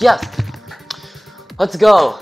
Yes! Let's go!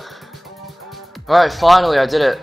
Alright, finally I did it.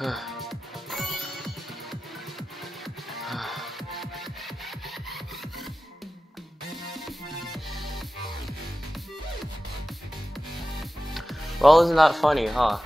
well, isn't that funny, huh?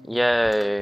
Yay.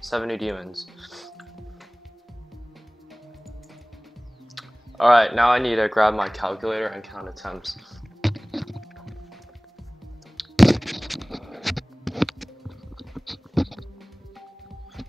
Seven new demons. Alright, now I need to grab my calculator and count attempts.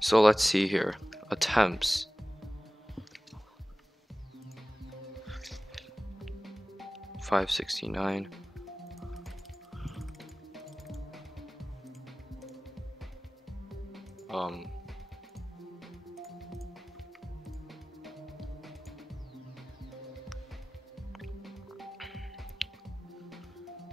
So let's see here. Attempts. Five sixty nine. Um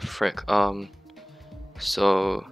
frick um so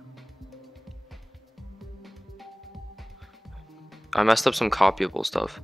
I messed up some copyable stuff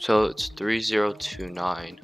so it's 3029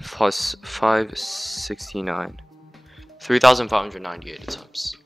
plus 569 3598 attempts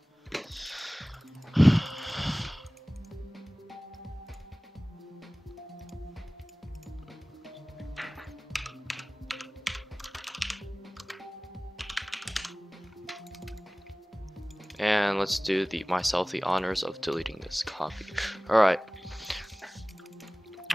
and let's do the myself the honors of deleting this copy. All right.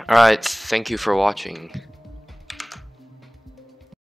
All right thank you for watching